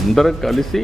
అందరం కలిసి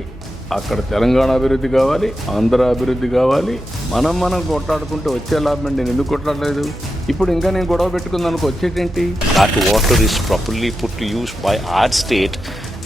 అక్కడ తెలంగాణ అభివృద్ధి కావాలి ఆంధ్ర అభివృద్ధి కావాలి. మనం మనం కొట్లాడుకుంటే వచ్చే లాభం అండి నేను ఎందుకు కొట్లాడలేదు? ఇప్పుడు ఇంకా నేను గొడవ పెట్టుకుందానికి వచ్చేటేంటి? That water is properly put use by our state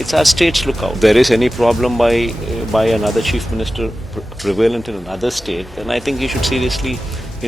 it's our states look out there is any problem by by an other chief minister prevalent in other state then I think you should seriously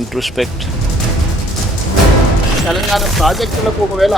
introspect Telangana ప్రాజెక్టులకు ఒకవేళ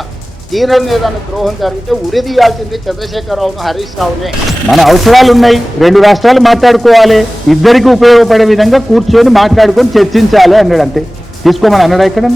తీరని ఏదైనా ద్రోహం జరిగితే ఉరిదీయాల్సింది చంద్రశేఖరరావును హరీష్ రావునే. మన అవసరాలు ఉన్నాయి రెండు రాష్ట్రాలు మాట్లాడుకోవాలి. ఇద్దరికి ఉపయోగపడే విధంగా కూర్చొని మాట్లాడుకొని చర్చించాలి అన్నాడు అంతే. తీసుకోమని అన్నాడు ఇక్కడ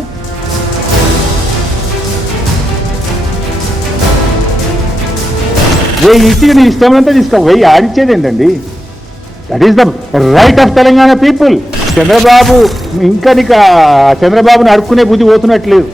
వెయ్యి ఇచ్చి నీ ఇష్టమంతా తీసుకో. వెయ్యి ఆడిచ్చేది ఏంటండి? That is the right of Telangana people Chandrababu ఇంకా నీకు చంద్రబాబును చంద్రబాబుని అడుక్కునే బుద్ధి పోతున్నట్లేదు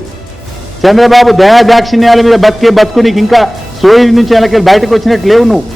చంద్రబాబు దయాదాక్షిణ్యాల మీద బతికే బతుకు నీకు ఇంకా సోయి నుంచి వెనకెళ్ళి బయటకు వచ్చినట్టు లేవు నువ్వు.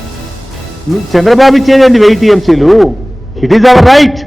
నువ్వు చంద్రబాబు ఇచ్చేదండి వెయ్యి టీఎంసీలు? It is our right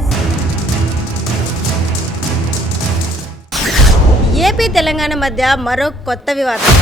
AP Telangana మధ్య మరో కొత్త వివాదం.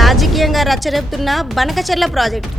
రాజకీయంగా రచ్చరేపుతున్న బనకచెర్ల ప్రాజెక్ట్.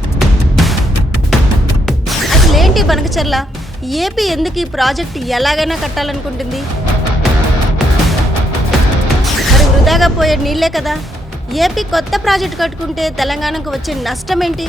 అసలేంటి బనకచెర్ల? ఏపీ ఎందుకు ఈ ప్రాజెక్ట్ ఎలాగైనా కట్టాలనుకుంటుంది? వృధాగా పోయే నీళ్ళే కదా. ఏపీ కొత్త ప్రాజెక్ట్ కట్టుకుంటే తెలంగాణకు వచ్చే నష్టం ఏంటి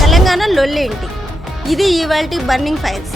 తెలంగాణ లొల్లేంటి ఇది ఇవాల్టి బర్నింగ్ ఫైల్స్.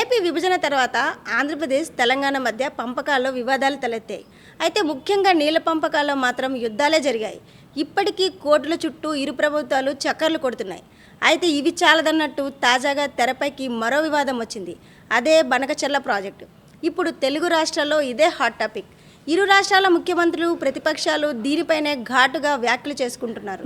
ఏపీ విభజన తర్వాత ఆంధ్రప్రదేశ్ తెలంగాణ మధ్య పంపకాల్లో వివాదాలు తలెత్తాయి. అయితే ముఖ్యంగా నీళ్ళ పంపకాల్లో మాత్రం యుద్ధాలే జరిగాయి. ఇప్పటికీ కోర్టుల చుట్టూ ఇరు ప్రభుత్వాలు చక్కర్లు కొడుతున్నాయి. అయితే ఇవి చాలదన్నట్టు తాజాగా తెరపైకి మరో వివాదం వచ్చింది. అదే బనకచెర్ల ప్రాజెక్టు. ఇప్పుడు తెలుగు రాష్ట్రాల్లో ఇదే హాట్ టాపిక్. ఇరు రాష్ట్రాల ముఖ్యమంత్రులు ప్రతిపక్షాలు దీనిపైనే ఘాటుగా వ్యాఖ్యలు చేసుకుంటున్నారు.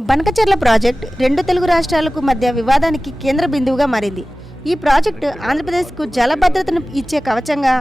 బనకచెర్ల ప్రాజెక్ట్ రెండు తెలుగు రాష్ట్రాలకు మధ్య వివాదానికి కేంద్ర బిందువుగా మారింది. ఈ ప్రాజెక్టు ఆంధ్రప్రదేశ్కు జలభద్రతను ఇచ్చే కవచంగా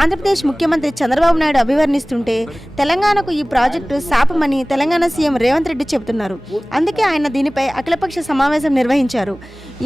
ఆంధ్రప్రదేశ్ ముఖ్యమంత్రి చంద్రబాబు నాయుడు అభివర్ణిస్తుంటే తెలంగాణకు ఈ ప్రాజెక్టు శాపమని తెలంగాణ సీఎం రేవంత్ రెడ్డి చెబుతున్నారు. అందుకే ఆయన దీనిపై అఖిలపక్ష సమావేశం నిర్వహించారు.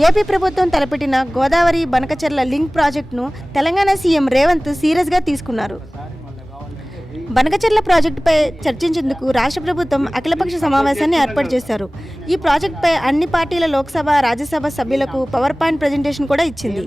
ఏపీ ప్రభుత్వం తలపెట్టిన గోదావరి బనకచెర్ల లింక్ ప్రాజెక్టును తెలంగాణ సీఎం రేవంత్ సీరియస్గా తీసుకున్నారు. బనకచెర్ల ప్రాజెక్టుపై చర్చించేందుకు రాష్ట్ర ప్రభుత్వం అఖిలపక్ష సమావేశాన్ని ఏర్పాటు చేశారు. ఈ ప్రాజెక్టుపై అన్ని పార్టీల లోక్సభ రాజ్యసభ సభ్యులకు పవర్ పాయింట్ ప్రజెంటేషన్ కూడా ఇచ్చింది.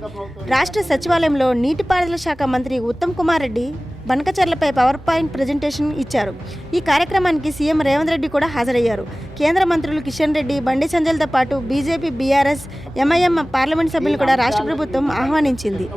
రాష్ట్ర సచివాలయంలో నీటిపారుదల శాఖ మంత్రి ఉత్తమ్ కుమార్ రెడ్డి బనకచర్లపై పవర్ పాయింట్ ప్రజెంటేషన్ ఇచ్చారు. ఈ కార్యక్రమానికి సీఎం రేవంత్ రెడ్డి కూడా హాజరయ్యారు. కేంద్ర మంత్రులు కిషన్ రెడ్డి బండి సంజయ్లతో పాటు బీజేపీ బీఆర్ఎస్ ఎంఐఎం పార్లమెంట్ సభ్యులు కూడా రాష్ట్ర ప్రభుత్వం ఆహ్వానించింది.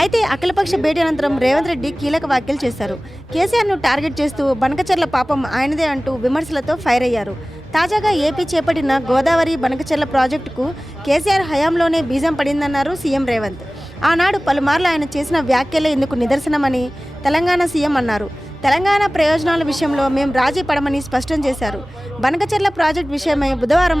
అయితే అఖిలపక్ష భేటీ అనంతరం రేవంత్ రెడ్డి కీలక వ్యాఖ్యలు చేశారు. కేసీఆర్ను టార్గెట్ చేస్తూ బనకచెర్ల పాపం ఆయనదే అంటూ విమర్శలతో ఫైర్ అయ్యారు. తాజాగా ఏపీ చేపట్టిన గోదావరి బనకచెర్ల ప్రాజెక్టుకు కేసీఆర్ హయాంలోనే బీజం పడిందన్నారు సీఎం రేవంత్. ఆనాడు పలుమార్లు ఆయన చేసిన వ్యాఖ్యలే ఇందుకు నిదర్శనమని తెలంగాణ సీఎం అన్నారు. తెలంగాణ ప్రయోజనాల విషయంలో మేము రాజీ పడమని స్పష్టం చేశారు. బనకచెర్ల ప్రాజెక్టు విషయమై బుధవారం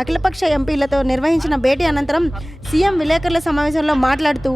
అఖిలపక్ష ఎంపీలతో నిర్వహించిన భేటీ అనంతరం సీఎం విలేకరుల సమావేశంలో మాట్లాడుతూ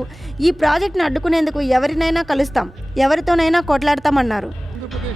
ఈ ప్రాజెక్టును అడ్డుకునేందుకు ఎవరినైనా కలుస్తాం ఎవరితోనైనా కొట్లాడతామన్నారు.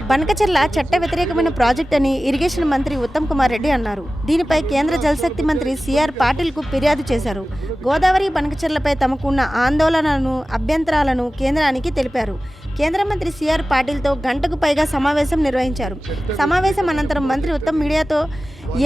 బనకచెర్ల చట్ట వ్యతిరేకమైన ప్రాజెక్ట్ అని ఇరిగేషన్ మంత్రి ఉత్తమ్ కుమార్ రెడ్డి అన్నారు. దీనిపై కేంద్ర జలశక్తి మంత్రి సిఆర్ పాటిల్కు ఫిర్యాదు చేశారు. గోదావరి బనకచెర్లపై తమకున్న ఆందోళనలను అభ్యంతరాలను కేంద్రానికి తెలిపారు. కేంద్ర మంత్రి సిఆర్ పాటిల్తో గంటకు పైగా సమావేశం నిర్వహించారు. సమావేశం అనంతరం మంత్రి ఉత్తమ్ మీడియాతో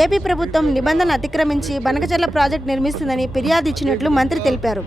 ఏపీ ప్రభుత్వం నిబంధనలు అతిక్రమించి బనకచెర్ల ప్రాజెక్టు నిర్మిస్తుందని ఫిర్యాదు ఇచ్చినట్లు మంత్రి తెలిపారు.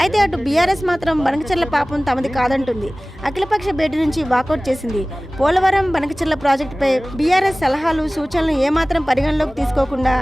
అయితే అటు బీఆర్ఎస్ మాత్రం బనకచెర్ల పాపం తమది కాదంటుంది. అఖిలపక్ష భేటీ నుంచి వాకౌట్ చేసింది. పోలవరం బనకచెర్ల ప్రాజెక్టుపై బీఆర్ఎస్ సలహాలు సూచనలు ఏమాత్రం పరిగణలోకి తీసుకోకుండా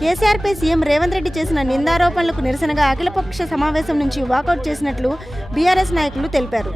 కేసీఆర్పై సీఎం రేవంత్ రెడ్డి చేసిన నిందారోపణలకు నిరసనగా అఖిలపక్ష సమావేశం నుంచి వాకౌట్ చేసినట్లు బీఆర్ఎస్ నాయకులు తెలిపారు.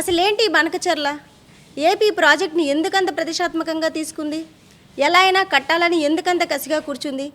అసలేంటి బనకచెర్ల? ఏపీ ప్రాజెక్ట్ని ఎందుకంత ప్రతిష్టాత్మకంగా తీసుకుంది? ఎలా అయినా కట్టాలని ఎందుకంత కసిగా కూర్చుంది?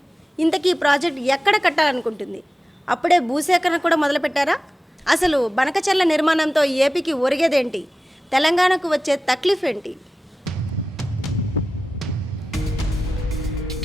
ఇంతకీ ప్రాజెక్ట్ ఎక్కడ కట్టాలనుకుంటుంది? అప్పుడే భూసేకరణ కూడా మొదలుపెట్టారా? అసలు బనకచెర్ల నిర్మాణంతో ఏపీకి ఒరిగేదేంటి? తెలంగాణకు వచ్చే తక్లీఫ్ ఏంటి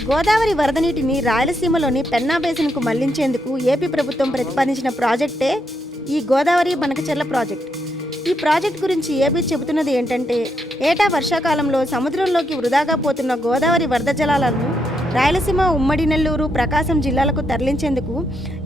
గోదావరి వరద నీటిని రాయలసీమలోని పెన్నా బేసిన్కు మళ్ళించేందుకు ఏపీ ప్రభుత్వం ప్రతిపాదించిన ప్రాజెక్టే ఈ గోదావరి బనకచెర్ల ప్రాజెక్ట్. ఈ ప్రాజెక్ట్ గురించి ఏపీ చెబుతున్నది ఏంటంటే ఏటా వర్షాకాలంలో సముద్రంలోకి వృధాగా పోతున్న గోదావరి వరద జలాలను రాయలసీమ ఉమ్మడి నెల్లూరు ప్రకాశం జిల్లాలకు తరలించేందుకు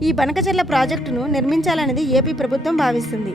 ఈ బనకచెర్ల ప్రాజెక్టును నిర్మించాలనేది ఏపీ ప్రభుత్వం భావిస్తుంది.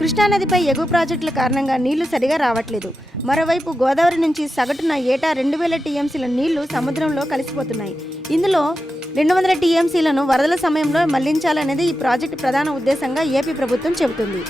కృష్ణానదిపై ఎగువ ప్రాజెక్టుల కారణంగా నీళ్ళు సరిగా రావట్లేదు. మరోవైపు గోదావరి నుంచి సగటున ఏటా రెండు వేల టీఎంసీల నీళ్ళు సముద్రంలో కలిసిపోతున్నాయి. ఇందులో రెండు వందల టీఎంసీలను వరదల సమయంలో మళ్ళించాలనేది ఈ ప్రాజెక్టు ప్రధాన ఉద్దేశంగా ఏపీ ప్రభుత్వం చెబుతుంది.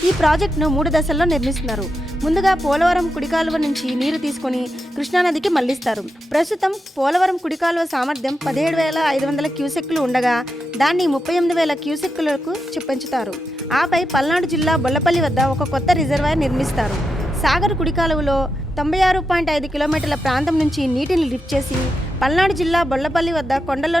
ఈ ప్రాజెక్టును మూడు దశల్లో నిర్మిస్తున్నారు. ముందుగా పోలవరం కుడికాలువ నుంచి నీరు తీసుకొని కృష్ణానదికి మళ్ళిస్తారు. ప్రస్తుతం పోలవరం కుడికాలువ సామర్థ్యం పదిహేడు వేల ఐదు వందల క్యూసెక్లు ఉండగా దాన్ని ముప్పై ఎనిమిది వేల క్యూసెక్కులకు పెంచుతారు. ఆపై పల్నాడు జిల్లా బొల్లపల్లి వద్ద ఒక కొత్త రిజర్వాయర్ నిర్మిస్తారు. సాగర్ కుడికాలువలో తొంభై ఆరు పాయింట్ ఐదు కిలోమీటర్ల ప్రాంతం నుంచి నీటిని లిఫ్ట్ చేసి పల్నాడు జిల్లా బొల్లపల్లి వద్ద కొండల్లో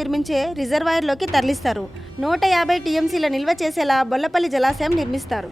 నిర్మించే రిజర్వాయర్లోకి తరలిస్తారు. నూట యాభై టీఎంసీల నిల్వ చేసేలా బొల్లపల్లి జలాశయం నిర్మిస్తారు.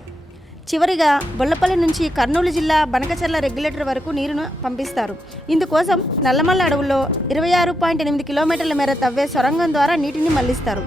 చివరిగా బొల్లపల్లి నుంచి కర్నూలు జిల్లా బనకచర్ల రెగ్యులేటర్ వరకు నీరును పంపిస్తారు. ఇందుకోసం నల్లమల్ల అడవుల్లో ఇరవై ఆరు పాయింట్ ఎనిమిది కిలోమీటర్ల మేర తవ్వే సొరంగం ద్వారా నీటిని మళ్ళిస్తారు.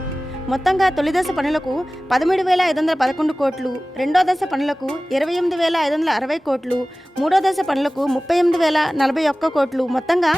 మొత్తంగా తొలి దశ పనులకు పదమూడు వేల ఐదు వందల పదకొండు కోట్లు రెండో దశ పనులకు ఇరవై ఎనిమిది వేల ఐదు వందల అరవై కోట్లు మూడో దశ పనులకు ముప్పై ఎనిమిది వేల నలభై ఒక్క కోట్లు. మొత్తంగా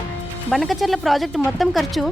బనకచెర్ల ప్రాజెక్టు మొత్తం ఖర్చు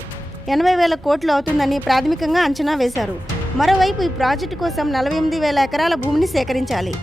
ఎనభై వేల కోట్లు అవుతుందని ప్రాథమికంగా అంచనా వేశారు. మరోవైపు ఈ ప్రాజెక్టు కోసం నలభై ఎనిమిది వేల ఎకరాల భూమిని సేకరించాలి.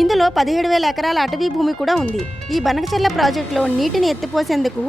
ఇందులో పదిహేడు వేల ఎకరాల అటవీ భూమి కూడా ఉంది. ఈ బనకచెర్ల ప్రాజెక్టులో నీటిని ఎత్తిపోసేందుకు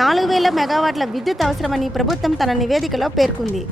నాలుగు వేల మెగావాట్ల విద్యుత్ అవసరమని ప్రభుత్వం తన నివేదికలో పేర్కొంది.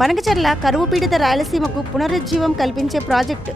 బనకచెర్ల కరువు పీడిత రాయలసీమకు పునరుజ్జీవం కల్పించే ప్రాజెక్టు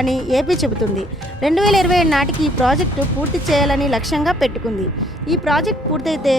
అని ఏపీ చెబుతుంది. రెండు వేల ఇరవై ఏడు నాటికి ఈ ప్రాజెక్టు పూర్తి చేయాలని లక్ష్యంగా పెట్టుకుంది. ఈ ప్రాజెక్ట్ పూర్తయితే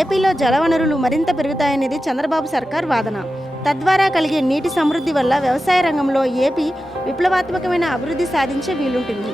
ఏపీలో జలవనరులు మరింత పెరుగుతాయనేది చంద్రబాబు సర్కార్ వాదన. తద్వారా కలిగే నీటి సమృద్ధి వల్ల వ్యవసాయ రంగంలో ఏపీ విప్లవాత్మకమైన అభివృద్ధి సాధించే వీలుంటుంది.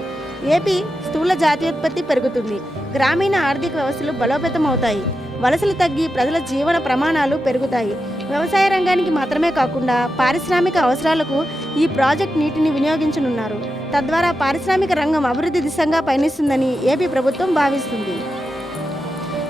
ఏపీ స్థూల జాతీయోత్పత్తి పెరుగుతుంది. గ్రామీణ ఆర్థిక వ్యవస్థలు బలోపేతం అవుతాయి వలసలు తగ్గి ప్రజల జీవన ప్రమాణాలు పెరుగుతాయి. వ్యవసాయ రంగానికి మాత్రమే కాకుండా పారిశ్రామిక అవసరాలకు ఈ ప్రాజెక్ట్ నీటిని వినియోగించనున్నారు. తద్వారా పారిశ్రామిక రంగం అభివృద్ధి దిశగా పయనిస్తుందని ఏపీ ప్రభుత్వం భావిస్తుంది.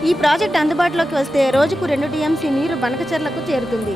ఈ ప్రాజెక్ట్ అందుబాటులోకి వస్తే రోజుకు రెండు టీఎంసీ నీరు బనకచెర్లకు చేరుతుంది.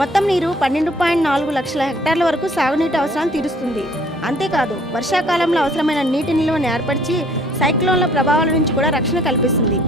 మొత్తం నీరు పన్నెండు పాయింట్ నాలుగు లక్షల హెక్టార్ల వరకు సాగునీటి అవసరాలను తీరుస్తుంది. అంతేకాదు వర్షాకాలంలో అవసరమైన నీటి నిల్వను ఏర్పరిచి సైక్లోన్ల ప్రభావాల నుంచి కూడా రక్షణ కల్పిస్తుంది.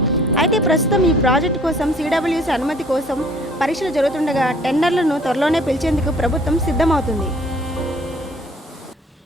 అయితే ప్రస్తుతం ఈ ప్రాజెక్టు కోసం సిడబ్ల్యూసీ అనుమతి కోసం పరీక్షలు జరుగుతుండగా టెండర్లను త్వరలోనే పిలిచేందుకు ప్రభుత్వం సిద్ధమవుతుంది.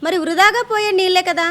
మరి వృధాగా పోయే నీళ్ళే కదా?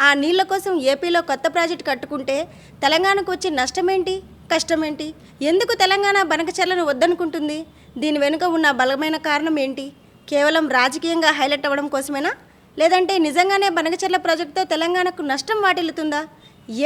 ఆ నీళ్ళ కోసం ఏపీలో కొత్త ప్రాజెక్టు కట్టుకుంటే తెలంగాణకు వచ్చే నష్టమేంటి? కష్టమేంటి? ఎందుకు తెలంగాణ బనకచర్లను వద్దనుకుంటుంది? దీని వెనుక ఉన్న బలమైన కారణం ఏంటి? కేవలం రాజకీయంగా హైలైట్ అవ్వడం కోసమేనా? లేదంటే నిజంగానే బనకచర్ల ప్రాజెక్టుతో తెలంగాణకు నష్టం వాటిల్లుతుందా?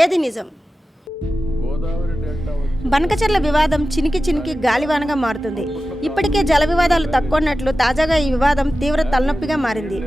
ఏది నిజం? బనకచెర్ల వివాదం చినికి చినికి గాలివానగా మారుతుంది. ఇప్పటికే జల వివాదాలు తక్కువన్నట్లు తాజాగా ఈ వివాదం తీవ్ర తలనొప్పిగా మారింది.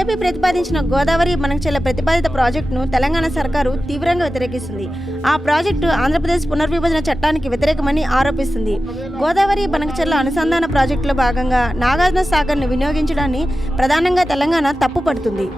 ఏపీ ప్రతిపాదించిన గోదావరి బనకచెర్ల ప్రతిపాదిత ప్రాజెక్టును తెలంగాణ సర్కారు తీవ్రంగా వ్యతిరేకిస్తుంది. ఆ ప్రాజెక్టు ఆంధ్రప్రదేశ్ పునర్విభజన చట్టానికి వ్యతిరేకమని ఆరోపిస్తుంది. గోదావరి బనకచెర్ల అనుసంధాన ప్రాజెక్టులో భాగంగా నాగార్జున సాగర్ను వినియోగించడాన్ని ప్రధానంగా తెలంగాణ తప్పుపడుతుంది.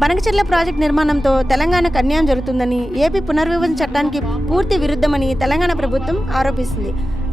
బనకచెర్ల ప్రాజెక్టు నిర్మాణంతో తెలంగాణకు అన్యాయం జరుగుతుందని ఏపీ పునర్విభజన చట్టానికి పూర్తి విరుద్ధమని తెలంగాణ ప్రభుత్వం ఆరోపిస్తుంది.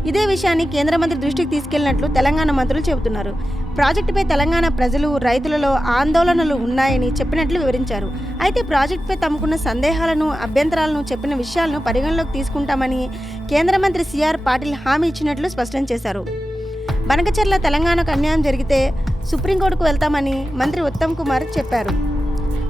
ఇదే విషయాన్ని కేంద్ర మంత్రి దృష్టికి తీసుకెళ్ళినట్లు తెలంగాణ మంత్రులు చెబుతున్నారు. ప్రాజెక్టుపై తెలంగాణ ప్రజలు రైతులలో ఆందోళనలు ఉన్నాయని చెప్పినట్లు వివరించారు. అయితే ప్రాజెక్టుపై తమకున్న సందేహాలను అభ్యంతరాలను చెప్పిన విషయాలను పరిగణలోకి తీసుకుంటామని కేంద్ర మంత్రి సిఆర్ పాటిల్ హామీ ఇచ్చినట్లు స్పష్టం చేశారు. బనకచెర్ల తెలంగాణకు అన్యాయం జరిగితే సుప్రీంకోర్టుకు వెళ్తామని మంత్రి ఉత్తమ్ కుమార్ చెప్పారు.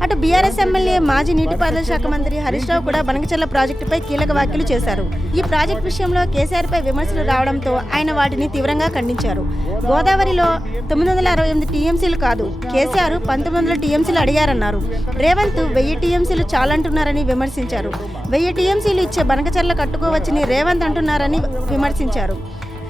అటు బీఆర్ఎస్ ఎమ్మెల్యే మాజీ నీటిపారుదల శాఖ మంత్రి హరీష్ రావు కూడా బనకచెర్ల ప్రాజెక్టుపై కీలక వ్యాఖ్యలు చేశారు. ఈ ప్రాజెక్టు విషయంలో కేసీఆర్పై విమర్శలు రావడంతో ఆయన వాటిని తీవ్రంగా ఖండించారు. గోదావరిలో తొమ్మిది వందల అరవై ఎనిమిది టీఎంసీలు కాదు కేసీఆర్ పంతొమ్మిది వందల టీఎంసీలు అడిగారన్నారు. రేవంత్ వెయ్యి టీఎంసీలు చాలంటున్నారని విమర్శించారు. వెయ్యి టీఎంసీలు ఇచ్చే బనకచెల్ల కట్టుకోవచ్చని రేవంత్ అంటున్నారని విమర్శించారు.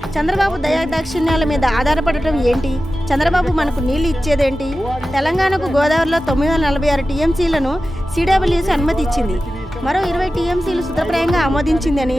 చంద్రబాబు దయాదాక్షిణ్యాల మీద ఆధారపడటం ఏంటి? చంద్రబాబు మనకు నీళ్ళు ఇచ్చేదేంటి? తెలంగాణకు గోదావరిలో తొమ్మిది వందల నలభై ఆరు టీఎంసీలను సిడబ్ల్యూసీ అనుమతి ఇచ్చింది మరో ఇరవై టీఎంసీలు సుతప్రాయంగా ఆమోదించిందని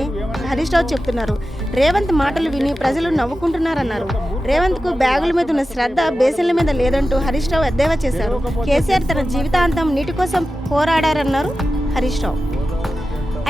హరీష్ రావు చెప్తున్నారు. రేవంత్ మాటలు విని ప్రజలు నవ్వుకుంటున్నారన్నారు. రేవంత్కు బ్యాగుల మీద ఉన్న శ్రద్ధ బేసిన్ల మీద లేదంటూ హరీష్ రావు ఎద్దేవా చేశారు. కేసీఆర్ తన జీవితాంతం నీటి కోసం పోరాడారన్నారు హరీష్ రావు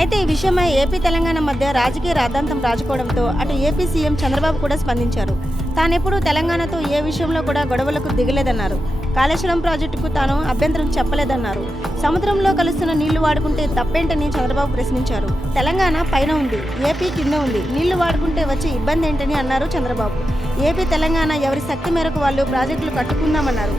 అయితే ఈ విషయమై ఏపీ తెలంగాణ మధ్య రాజకీయ రాద్ధాంతం రాజుకోవడంతో అటు ఏపీ సీఎం చంద్రబాబు కూడా స్పందించారు. తానెప్పుడు తెలంగాణతో ఏ విషయంలో కూడా గొడవలకు దిగలేదన్నారు. కాళేశ్వరం ప్రాజెక్టుకు తాను అభ్యంతరం చెప్పలేదన్నారు. సముద్రంలో కలుస్తున్న నీళ్ళు వాడుకుంటే తప్పేంటని చంద్రబాబు ప్రశ్నించారు. తెలంగాణ పైన ఉంది ఏపీ కింద ఉంది. నీళ్ళు వాడుకుంటే వచ్చే ఇబ్బంది ఏంటని అన్నారు చంద్రబాబు. ఏపీ తెలంగాణ ఎవరి శక్తి మేరకు వాళ్ళు ప్రాజెక్టులు కట్టుకుందామన్నారు.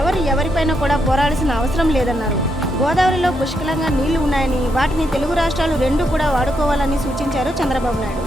ఎవరు ఎవరిపైన కూడా పోరాడాల్సిన అవసరం లేదన్నారు. గోదావరిలో పుష్కలంగా నీళ్ళు ఉన్నాయని వాటిని తెలుగు రాష్ట్రాలు రెండు కూడా వాడుకోవాలని సూచించారు చంద్రబాబు నాయుడు.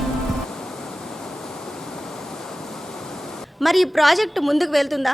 మరి ఈ ప్రాజెక్టు ముందుకు వెళ్తుందా?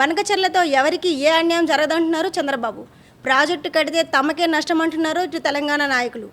బనకచర్లతో ఎవరికి ఏ అన్యాయం జరగదంటున్నారు చంద్రబాబు. ప్రాజెక్టు కడితే తమకే నష్టం అంటున్నారు ఇటు తెలంగాణ నాయకులు.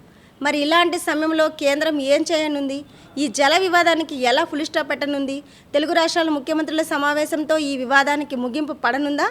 మరి ఇలాంటి సమయంలో కేంద్రం ఏం చేయనుంది? ఈ జల వివాదానికి ఎలా ఫుల్ స్టాప్ పెట్టనుంది? తెలుగు రాష్ట్రాల ముఖ్యమంత్రుల సమావేశంతో ఈ వివాదానికి ముగింపు పడనుందా?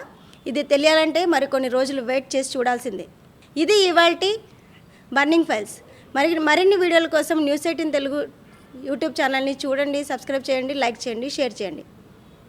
ఇది తెలియాలంటే మరికొన్ని రోజులు వెయిట్ చేసి చూడాల్సిందే. ఇది ఇవాల్టి బర్నింగ్ ఫైల్స్ మరి మరిన్ని వీడియోల కోసం న్యూస్ ఎయిటీన్ తెలుగు యూట్యూబ్ ఛానల్ని చూడండి సబ్స్క్రైబ్ చేయండి లైక్ చేయండి షేర్ చేయండి.